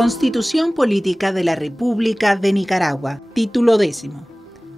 Constitución Política de la República de Nicaragua. Título décimo.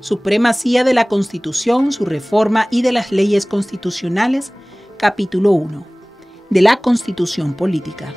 Supremacía de la Constitución, su reforma y de las leyes constitucionales. Capítulo 1. De la Constitución Política.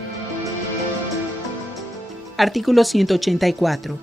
Artículo 184.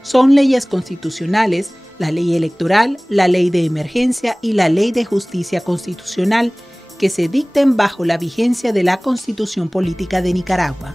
Son leyes constitucionales la ley electoral, la ley de emergencia y la ley de justicia constitucional que se dicten bajo la vigencia de la Constitución Política de Nicaragua.